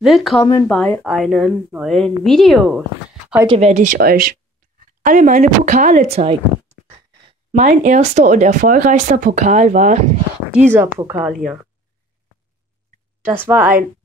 Willkommen bei einem neuen Video. Heute werde ich euch alle meine Pokale zeigen. Mein erster und erfolgreichster Pokal war dieser Pokal hier. Das war ein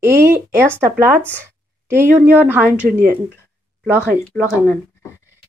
E erster Platz der Junioren Heimturnier in Blochingen.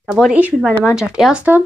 Da wurde ich mit meiner Mannschaft erster.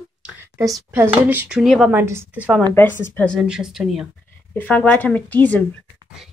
Das persönliche Turnier war mein das, das war mein bestes persönliches Turnier. Wir fangen weiter mit diesem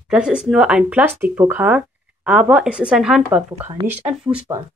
das ist nur ein Plastikpokal, aber es ist ein Handballpokal, nicht ein Fußball.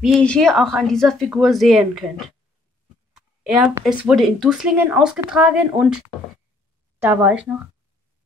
Wie ihr hier auch an dieser Figur sehen könnt. Er, es wurde in Dusslingen ausgetragen und da war ich noch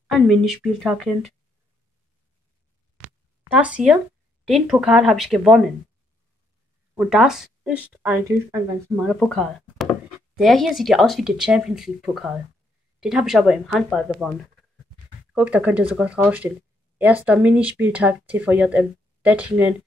ein Minispieltagkind. Das hier, den Pokal habe ich gewonnen. Und das ist eigentlich ein ganz normaler Pokal. Der hier sieht ja aus wie der Champions League Pokal. Den habe ich aber im Handball gewonnen. Guck, da könnte sogar draufstehen. Erster Minispieltag CVJM Dettingen,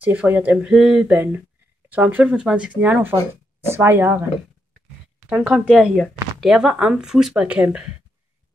CVJM Hilben. Das war am 25. Januar vor zwei Jahren. Dann kommt der hier. Der war am Fußballcamp.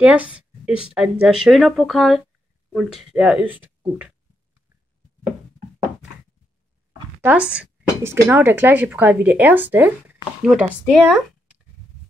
Der ist ein sehr schöner Pokal und er ist gut. Das ist genau der gleiche Pokal wie der erste, nur dass der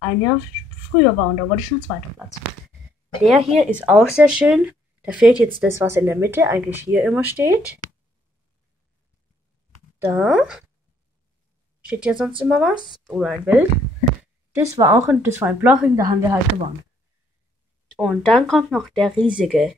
ein Jahr früher war und da wurde schon zweiter Platz. Der hier ist auch sehr schön. Da fehlt jetzt das, was in der Mitte eigentlich hier immer steht. Da steht ja sonst immer was. Oder ein Bild. Das war auch ein, das war ein Blocking, da haben wir halt gewonnen. Und dann kommt noch der riesige.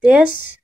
Das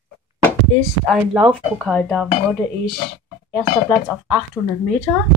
ist ein Laufpokal. Da wurde ich erster Platz auf 800 Meter.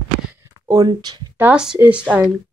Und das ist ein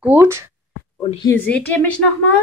gut. Und hier seht ihr mich nochmal.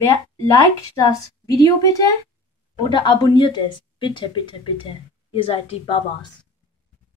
Wer liked das Video bitte oder abonniert es. Bitte, bitte, bitte. Ihr seid die Babas.